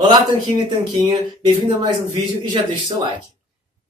Olá, Tanquinho e Tanquinha, bem-vindo a mais um vídeo e já deixa o seu like.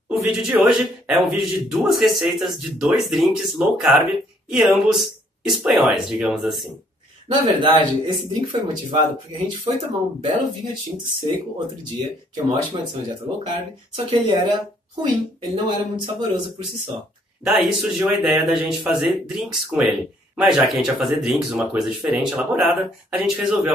O vídeo de hoje é um vídeo de duas receitas de dois drinks low carb e ambos espanhóis, digamos assim. Na verdade, esse drink foi motivado porque a gente foi tomar um belo vinho tinto seco outro dia, que é uma ótima adição à dieta low carb, só que ele era ruim, ele não era muito saboroso por si só. Daí surgiu a ideia da gente fazer drinks com ele. Mas já que a gente ia fazer drinks, uma coisa diferente, elaborada, a gente resolveu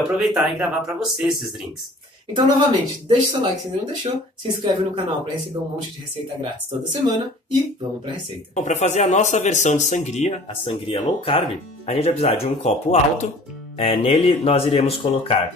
aproveitar e gravar para você esses drinks. Então, novamente, deixe seu like se ainda não deixou, se inscreve no canal para receber um monte de receita grátis toda semana e vamos para a receita. Bom, para fazer a nossa versão de sangria, a sangria low carb, a gente vai precisar de um copo alto. É, nele nós iremos colocar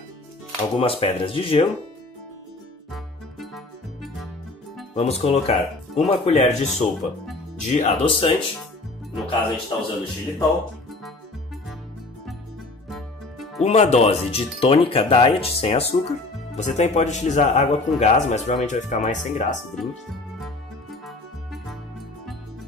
algumas pedras de gelo. Vamos colocar uma colher de sopa de adoçante. No caso, a gente está usando xilitol. Uma dose de tônica diet sem açúcar você também pode utilizar água com gás, mas provavelmente vai ficar mais sem graça o drink.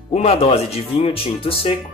Uma dose de vinho tinto seco.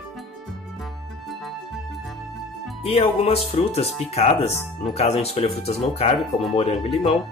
E algumas frutas picadas, no caso a gente escolheu frutas low carb, como morango e limão,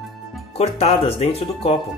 cortadas dentro do copo.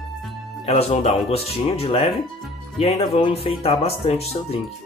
Elas vão dar um gostinho de leve e ainda vão enfeitar bastante o seu drink.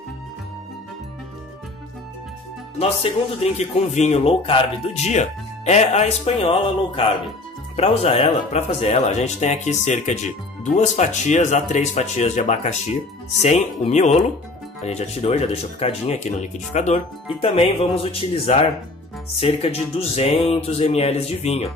Nosso segundo drink com vinho low carb do dia é a espanhola low carb. Para usar ela, para fazer ela, a gente tem aqui cerca de duas fatias a três fatias de abacaxi, sem o miolo. A gente já tirou, já deixou picadinho aqui no liquidificador. E também vamos utilizar cerca de 200 ml de vinho,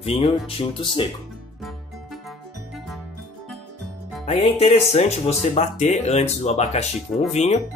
vinho tinto seco. Aí é interessante você bater antes do abacaxi com o vinho,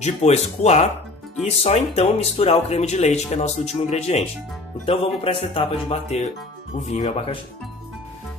depois coar e só então misturar o creme de leite, que é nosso último ingrediente. Então vamos para essa etapa de bater o vinho e o abacaxi.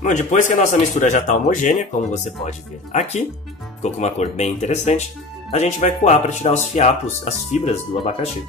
Bom, depois que a nossa mistura já está homogênea, como você pode ver aqui, ficou com uma cor bem interessante, a gente vai coar para tirar os fiapos, as fibras do abacaxi.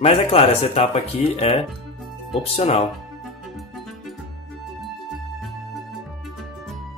Mas é claro, essa etapa aqui é opcional.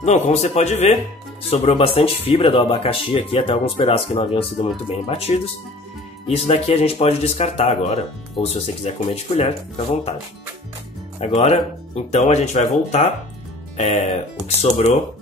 Bom, como você pode ver, sobrou bastante fibra do abacaxi aqui, até alguns pedaços que não haviam sido muito bem batidos. Isso daqui a gente pode descartar agora, ou se você quiser comer de colher, fica à vontade. Agora, então a gente vai voltar é, o que sobrou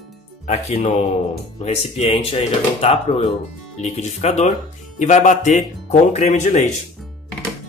aqui no, no recipiente, a gente vai voltar para o liquidificador e vai bater com o creme de leite.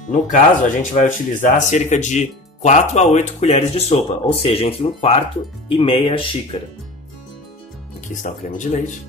No caso, a gente vai utilizar cerca de 4 a 8 colheres de sopa, ou seja, entre um quarto e meia xícara. Aqui está o creme de leite.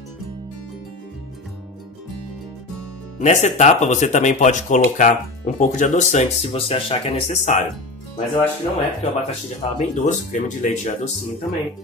Nessa etapa, você também pode colocar um pouco de adoçante se você achar que é necessário. Mas eu acho que não é, porque o abacaxi já estava bem doce, o creme de leite já é docinho também.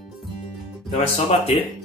Então é só bater.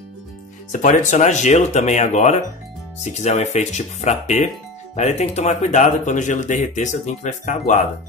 Você pode adicionar gelo também agora, se quiser um efeito tipo frappé. Mas aí tem que tomar cuidado, quando o gelo derreter, seu drink vai ficar aguado.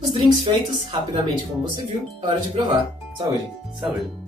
Os drinks feitos, rapidamente como você viu, é hora de provar. Saúde! Saúde!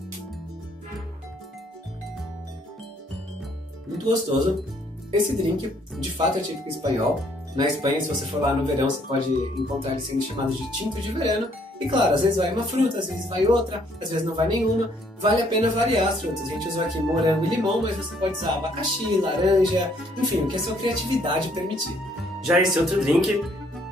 Muito gostoso. Esse drink, de fato, é típico espanhol. Na Espanha, se você for lá no verão, você pode encontrar ele sendo chamado de tinto de verano. E claro, às vezes vai uma fruta, às vezes vai outra, às vezes não vai nenhuma. Vale a pena variar as frutas. A gente usou aqui morango e limão, mas você pode usar abacaxi, laranja, enfim, o que a sua criatividade permitir. Já esse outro drink,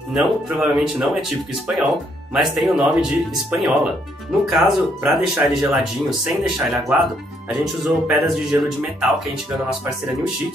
não, provavelmente não é típico espanhol, mas tem o nome de espanhola. No caso, para deixar ele geladinho sem deixar ele aguado, a gente usou pedras de gelo de metal que a gente ganhou da nossa parceira New Chic.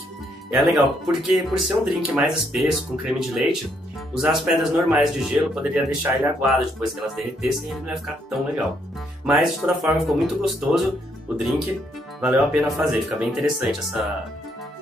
É legal, porque por ser um drink mais espesso, com creme de leite, usar as pedras normais de gelo poderia deixar ele aguado depois que elas derretessem e ele não ia ficar tão legal. Mas de toda forma ficou muito gostoso o drink, valeu a pena fazer, fica bem interessante essa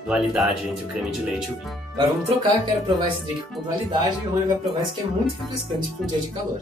dualidade entre o creme de leite e o vinho. Agora vamos trocar, quero provar esse drink com dualidade e o Rony vai provar esse que é muito refrescante para um dia de calor.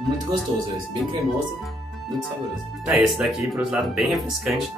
Muito gostoso esse, bem cremoso, muito saboroso. É, esse daqui, por outro lado, bem refrescante,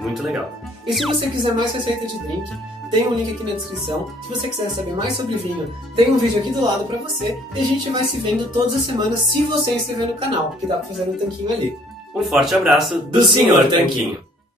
muito legal. E se você quiser mais receita de drink, tem um link aqui na descrição. Se você quiser saber mais sobre vinho, tem um vídeo aqui do lado para você. E a gente vai se vendo todas as semanas se você inscrever no canal, que dá pra fazer no tanquinho ali. Um forte abraço do Senhor Tanquinho.